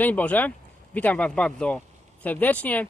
Szczęść Boże, witam Was bardzo serdecznie.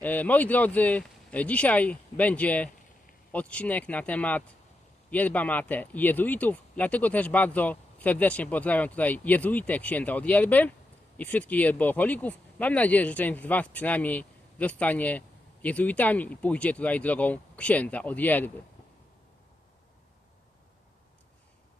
E, Moi drodzy, e, dzisiaj będzie odcinek na temat yerba mate i jezuitów, dlatego też bardzo serdecznie pozdrawiam tutaj jezuitę księdza od yerby i wszystkich yerboholików. Mam nadzieję, że część z Was przynajmniej zostanie jezuitami i pójdzie tutaj drogą księdza od yerby.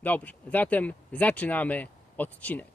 Dobrze, zatem zaczynamy odcinek.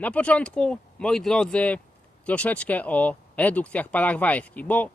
Na początku, moi drodzy, troszeczkę o redukcjach paragwajskich, bo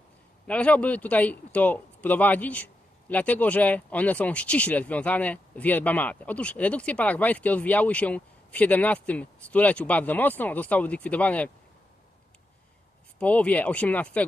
należałoby tutaj to wprowadzić, dlatego że one są ściśle związane z yerba mate. Otóż redukcje paragwajskie rozwijały się w XVII stuleciu bardzo mocno, zostały zlikwidowane w połowie XVIII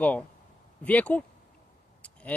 wieku e,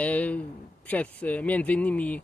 przez e, między innymi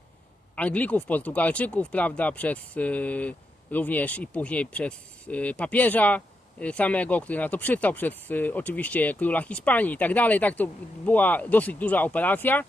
Anglików, Portugalczyków, prawda, przez y, również i później przez y, papieża y, samego, który na to przystał, przez y, oczywiście króla Hiszpanii i tak dalej. Tak to była dosyć duża operacja.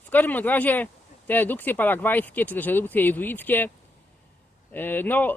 W każdym razie te redukcje paragwajskie, czy też redukcje jezuickie, no,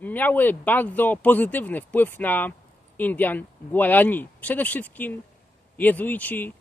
miały bardzo pozytywny wpływ na Indian Guarani. Przede wszystkim jezuici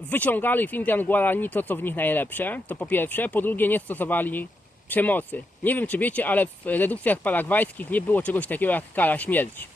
wyciągali w Indian Guarani to, co w nich najlepsze, to po pierwsze. Po drugie, nie stosowali przemocy. Nie wiem, czy wiecie, ale w redukcjach paragwajskich nie było czegoś takiego jak kara śmierci.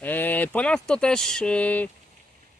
E, Ponadto też e,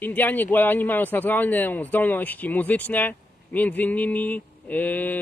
Indianie Guarani mając naturalne zdolności muzyczne, między innymi e,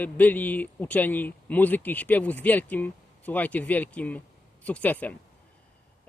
byli uczeni muzyki i śpiewu z wielkim, słuchajcie, z wielkim sukcesem.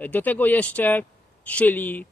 Do tego jeszcze szyli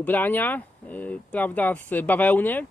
ubrania, y, prawda, z bawełny.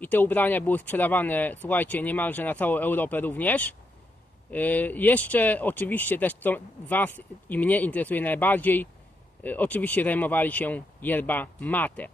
I te ubrania były sprzedawane, słuchajcie, niemalże na całą Europę również. Y, Jeszcze oczywiście też co Was i mnie interesuje najbardziej, y, oczywiście zajmowali się yerba mate.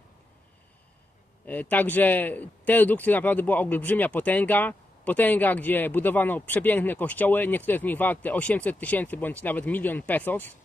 Także te redukcje naprawdę była olbrzymia potęga. Potęga, gdzie budowano przepiękne kościoły, niektóre z nich warte 800 tysięcy bądź nawet milion pesos.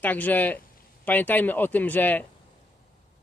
Także pamiętajmy o tym, że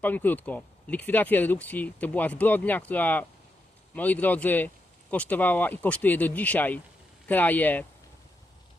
powiem krótko, likwidacja redukcji to była zbrodnia, która moi drodzy kosztowała i kosztuje do dzisiaj kraje.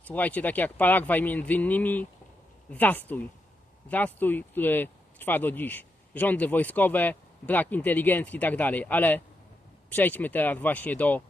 Słuchajcie, takie jak Paragwaj między innymi zastój, zastój, który trwa do dziś. Rządy wojskowe, brak inteligencji i tak dalej, ale przejdźmy teraz właśnie do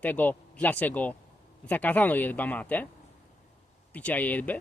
tego, dlaczego zakazano yerba picia yerby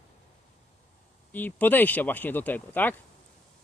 i podejścia właśnie do tego, tak?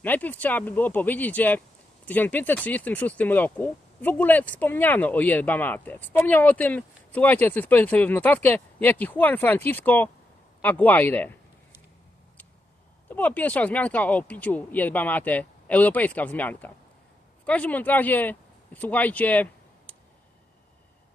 Najpierw trzeba by było powiedzieć, że w 1536 roku w ogóle wspomniano o yerba mate. Wspomniał o tym, słuchajcie, spojrzę sobie w notatkę, niejaki Juan Francisco Aguirre. To była pierwsza wzmianka o piciu yerba mate, europejska wzmianka. W każdym razie, słuchajcie,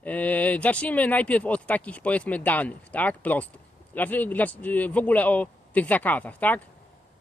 e, zacznijmy najpierw od takich, powiedzmy, danych, tak, prostych. Dlaczego, dlaczego, w ogóle o tych zakazach, tak?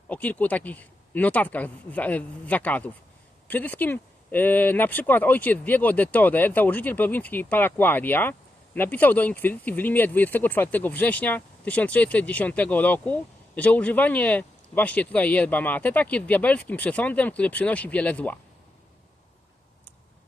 O kilku takich notatkach za- zakazów. Przede wszystkim e, na przykład ojciec Diego de Torres, założyciel prowincji Paraquaria, napisał do Inkwizycji w Limie 24 września 1610 roku, że używanie właśnie tutaj yerba mate tak jest diabelskim przesądem, który przynosi wiele zła.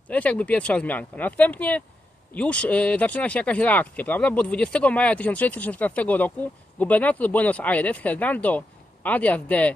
To jest jakby pierwsza zmianka. Następnie już y, zaczyna się jakaś reakcja, prawda? Bo 20 maja 1616 roku gubernator Buenos Aires Hernando Arias de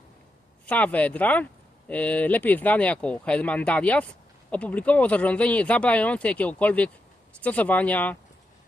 Saavedra, y, lepiej znany jako Herman Darias, opublikował zarządzenie zabraniające jakiegokolwiek stosowania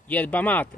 yerba mate.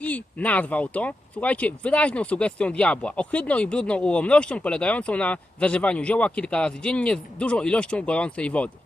I nazwał to, słuchajcie, wyraźną sugestią diabła, ohydną i brudną ułomnością polegającą na zażywaniu zioła kilka razy dziennie z dużą ilością gorącej wody.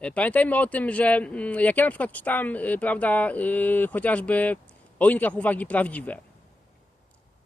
E, Pamiętajmy o tym, że mm, jak ja na przykład czytałem, y, prawda, y, chociażby o Inkach uwagi prawdziwe,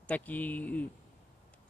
taki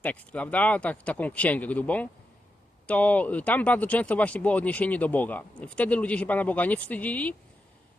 tekst, prawda, tak, taką księgę grubą, to tam bardzo często właśnie było odniesienie do Boga. Wtedy ludzie się Pana Boga nie wstydzili,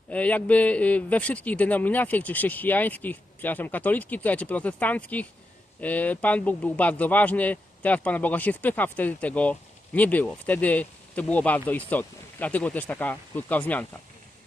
e, jakby we wszystkich denominacjach, czy chrześcijańskich, przepraszam, katolickich czy protestanckich, e, Pan Bóg był bardzo ważny, teraz Pana Boga się spycha, wtedy tego nie było. Wtedy to było bardzo istotne. Dlatego też taka krótka wzmianka.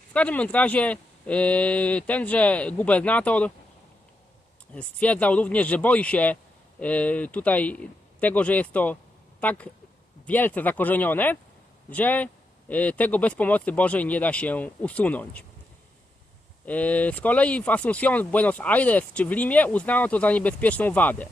W każdym razie yy, tenże gubernator stwierdzał również, że boi się yy, tutaj tego, że jest to tak wielce zakorzenione, że y, tego bez pomocy Bożej nie da się usunąć. Z kolei w Asunción, w Buenos Aires czy w Limie uznano to za niebezpieczną wadę.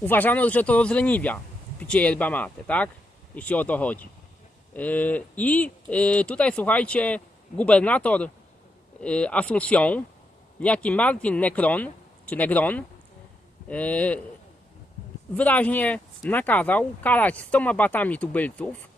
Uważano, że to rozleniwia picie yerba mate, tak? Jeśli o to chodzi. I y, tutaj słuchajcie, gubernator y, Asunción, niejaki Martin Necron, czy Negron, y, wyraźnie nakazał karać 100 batami tubylców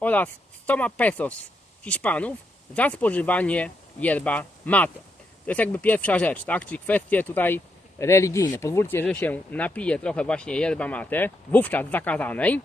oraz 100 pesos Hiszpanów za spożywanie yerba mate. To jest jakby pierwsza rzecz, tak? Czyli kwestie tutaj religijne. Pozwólcie, że się napiję trochę właśnie yerba mate, wówczas zakazanej.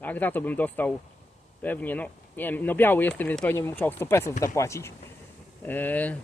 Tak, za to bym dostał pewnie, no nie wiem, no biały jestem, więc pewnie bym musiał 100 pesos zapłacić. Eee,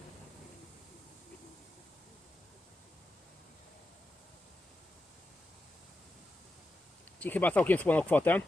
Czyli chyba całkiem słoną kwotę.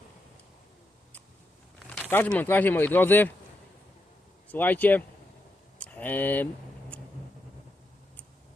W każdym razie, moi drodzy, słuchajcie, em,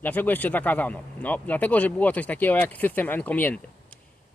dlaczego jeszcze zakazano? No, dlatego, że było coś takiego jak system encomiendy.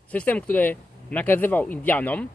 System, który nakazywał Indianom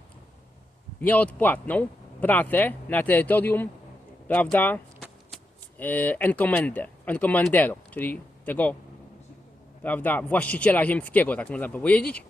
nieodpłatną pracę na terytorium, prawda, encomendę, encomendero, czyli tego, prawda, właściciela ziemskiego, tak można powiedzieć.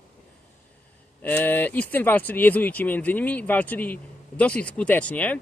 E, I z tym walczyli jezuici między innymi, walczyli dosyć skutecznie. E,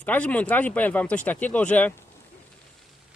W każdym razie powiem Wam coś takiego, że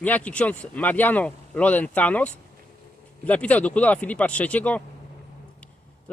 niejaki ksiądz Mariano Lorenzanos napisał do króla Filipa III,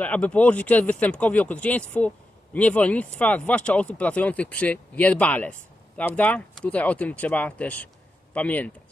aby położyć kres występkowi okrucieństwu niewolnictwa, zwłaszcza osób pracujących przy yerbales. Prawda? Tutaj o tym trzeba też pamiętać.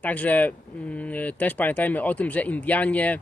Także mm, też pamiętajmy o tym, że Indianie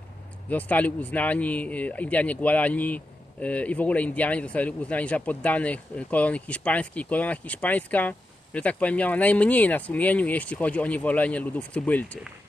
zostali uznani, y, Indianie Guarani y, i w ogóle Indianie zostali uznani za poddanych y, korony hiszpańskiej. Korona hiszpańska, że tak powiem, miała najmniej na sumieniu, jeśli chodzi o niewolenie ludów tubylczych.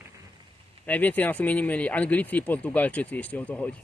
Najwięcej na sumieniu mieli Anglicy i Portugalczycy, jeśli o to chodzi.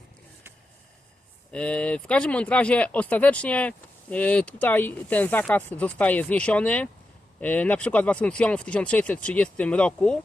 W każdym razie ostatecznie y, tutaj ten zakaz zostaje zniesiony. Y, Na przykład w Asunción w 1630 roku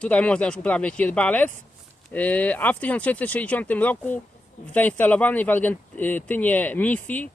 tutaj można już uprawiać yerbales, y, a w 1660 roku w zainstalowanej w Argentynie misji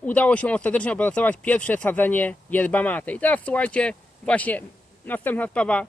udało się ostatecznie opracować pierwsze sadzenie yerba. I teraz słuchajcie, właśnie następna sprawa,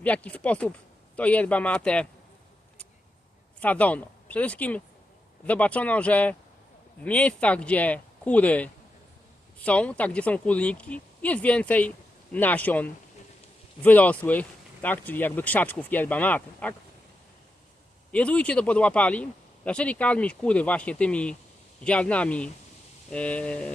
w jaki sposób to yerba mate sadzono. Przede wszystkim zobaczono, że w miejscach, gdzie kury są, tak gdzie są kurniki, jest więcej nasion wyrosłych, tak, czyli jakby krzaczków yerba mate, tak. Jezuici to podłapali, zaczęli karmić kury właśnie tymi ziarnami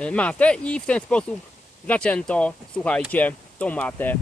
e, matę i w ten sposób zaczęto, słuchajcie, tą matę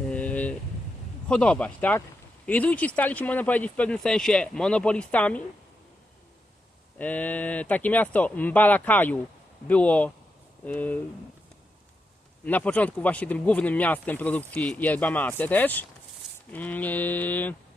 e, hodować, tak? Jezuici stali się, można powiedzieć, w pewnym sensie monopolistami. E, takie miasto Mbalakaju było e, na początku właśnie tym głównym miastem produkcji yerba mate też. E,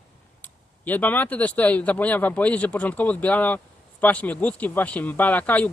Yerba mate też tutaj zapomniałem Wam powiedzieć, że początkowo zbierano w paśmie górskim właśnie w Balakaju e,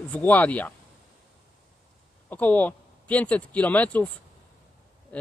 w Guaria. Około 500 km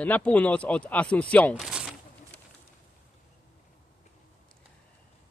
na północ od Asunción.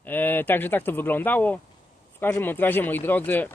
E, Także tak to wyglądało. W każdym razie, moi drodzy, e,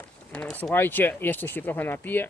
słuchajcie, jeszcze się trochę napiję.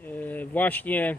E, Właśnie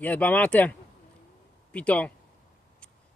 yerba mate pito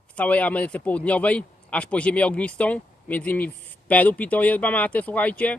w całej Ameryce Południowej, aż po ziemię ognistą. Między innymi w Peru pito yerba mate, słuchajcie.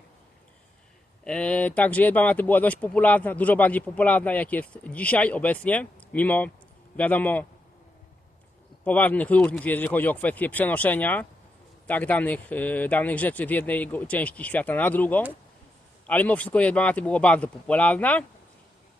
E, Także yerba mate była dość popularna, dużo bardziej popularna jak jest dzisiaj, obecnie, mimo wiadomo poważnych różnic, jeżeli chodzi o kwestię przenoszenia tak danych, e, danych rzeczy z jednej części świata na drugą. Ale mimo wszystko yerba mate było bardzo popularna.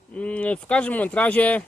Mm, W każdym razie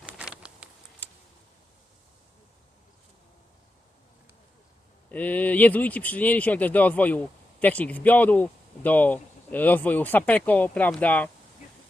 jezuici przyczynili się też do rozwoju technik zbioru, do rozwoju sapeko, prawda,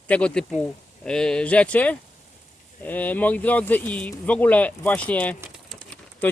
tego typu y, rzeczy, y, moi drodzy, i w ogóle właśnie to,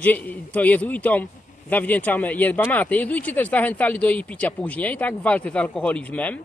to jezuitom zawdzięczamy yerba mate. Jezuici też zachęcali do jej picia później, tak, w walce z alkoholizmem.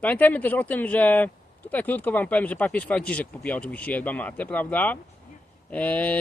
Pamiętajmy też o tym, że Tutaj krótko Wam powiem, że papież Franciszek popijał oczywiście yerba mate, prawda?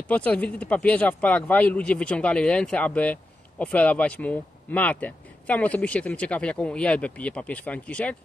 Podczas wizyty papieża w Paragwaju ludzie wyciągali ręce, aby oferować mu matę. Sam osobiście jestem ciekaw, jaką yerbę pije papież Franciszek.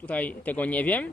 Tutaj tego nie wiem.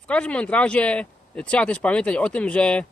W każdym razie trzeba też pamiętać o tym, że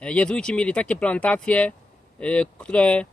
jezuici mieli takie plantacje, y, które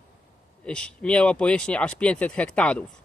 miało powierzchnię aż 500 hektarów.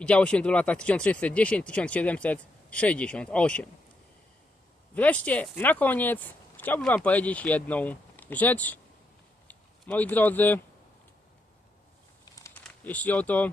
I działo się w latach 1610-1768. Wreszcie, na koniec, chciałbym Wam powiedzieć jedną rzecz, moi drodzy, jeśli o to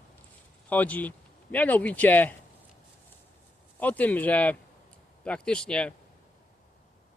chodzi. Mianowicie o tym, że praktycznie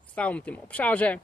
w całym tym obszarze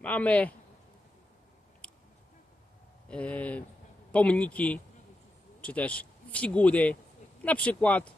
mamy yy, pomniki, czy też figury, na przykład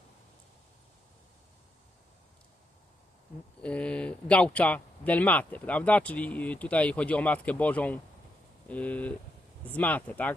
yy, Gaucza del Mate, prawda? Czyli tutaj chodzi o Matkę Bożą yy, z Mate, tak?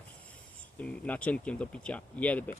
Z tym naczynkiem do picia yerby.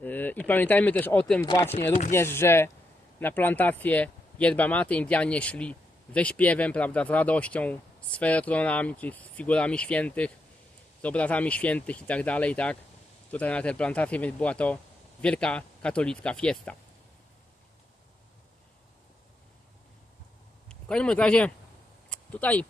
Yy, I pamiętajmy też o tym właśnie również, że na plantację yerba mate Indianie szli ze śpiewem, prawda, z radością, z ferotronami, czyli z figurami świętych, z obrazami świętych i tak dalej, tak. Tutaj na tę plantację, więc była to wielka katolicka fiesta. W każdym razie tutaj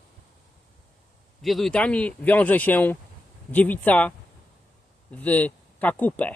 z jezuitami wiąże się dziewica z Kakupę.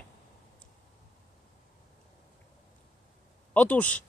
Otóż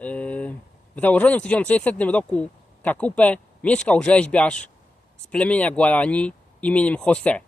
yy, w założonym w 1600 roku Kakupę mieszkał rzeźbiarz z plemienia Guarani imieniem José.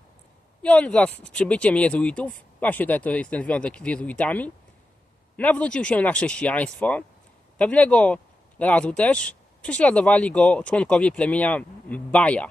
I on wraz z przybyciem jezuitów, właśnie tutaj to jest ten związek z jezuitami, nawrócił się na chrześcijaństwo. Pewnego razu też prześladowali go członkowie plemienia Baja.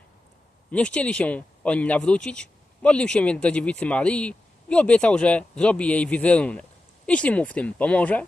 Nie chcieli się oni nawrócić, modlił się więc do dziewicy Maryi i obiecał, że zrobi jej wizerunek. Jeśli mu w tym pomoże,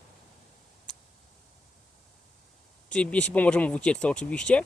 czyli jeśli pomoże mu w ucieczce oczywiście,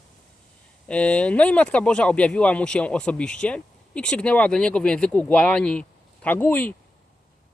e, no i Matka Boża objawiła mu się osobiście i krzyknęła do niego w języku Guarani Kagui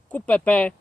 Kupepe,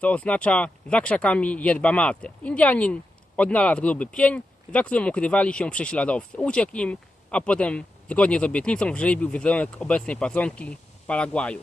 to oznacza za krzakami yerba mate. Indianin odnalazł gruby pień, za którym ukrywali się prześladowcy. Uciekł im, a potem zgodnie z obietnicą wrzeźbił wizerunek obecnej patronki Paragwaju.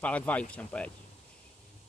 Paragwaju chciałem powiedzieć.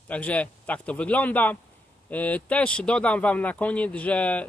Także tak to wygląda. Y, Też dodam Wam na koniec, że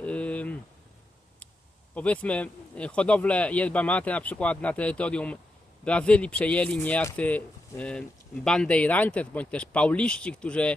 powiedzmy hodowlę yerba mate na przykład na terytorium Brazylii przejęli niejacy y, bandeirantes bądź też pauliści, którzy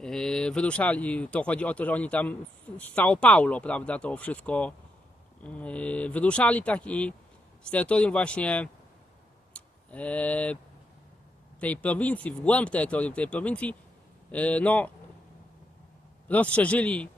y, wyruszali, to chodzi o to, że oni tam z São Paulo, prawda, to wszystko y, wyruszali tak i z terytorium właśnie e, tej prowincji, w głąb terytorium tej prowincji, no rozszerzyli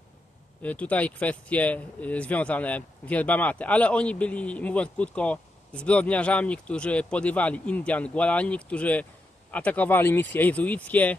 tutaj kwestie związane z yerba mate, ale oni byli, mówiąc krótko, zbrodniarzami, którzy podywali Indian Guarani, którzy atakowali misje jezuickie.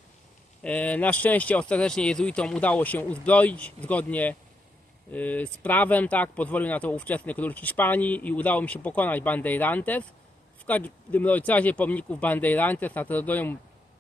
E, Na szczęście ostatecznie jezuitom udało się uzbroić zgodnie e, z prawem, tak, pozwolił na to ówczesny król Hiszpanii i udało mi się pokonać Bandeirantes. W każdym razie pomników Bandeirantes na terytorium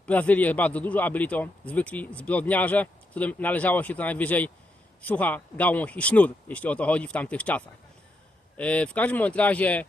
Brazylii jest bardzo dużo, a byli to zwykli zbrodniarze, którym należało się co najwyżej sucha gałąź i sznur, jeśli o to chodzi w tamtych czasach. E, W każdym razie,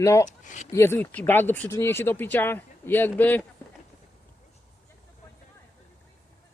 no, jezuici bardzo przyczynili się do picia jakby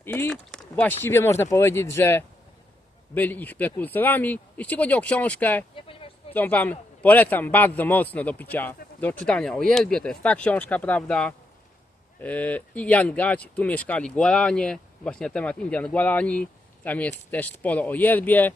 i właściwie można powiedzieć, że byli ich prekursorami. Jeśli chodzi o książkę, którą Wam polecam bardzo mocno do picia, do czytania o Jelbie, to jest ta książka, prawda? Yy, I Jan Gać, tu mieszkali Guaranie, właśnie na temat Indian Guarani. Tam jest też sporo o Jelbie.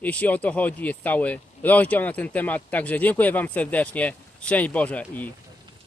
Jeśli o to chodzi, jest cały rozdział na ten temat. Także dziękuję Wam serdecznie. Szczęść Boże i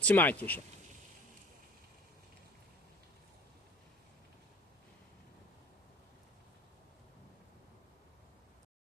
trzymajcie się.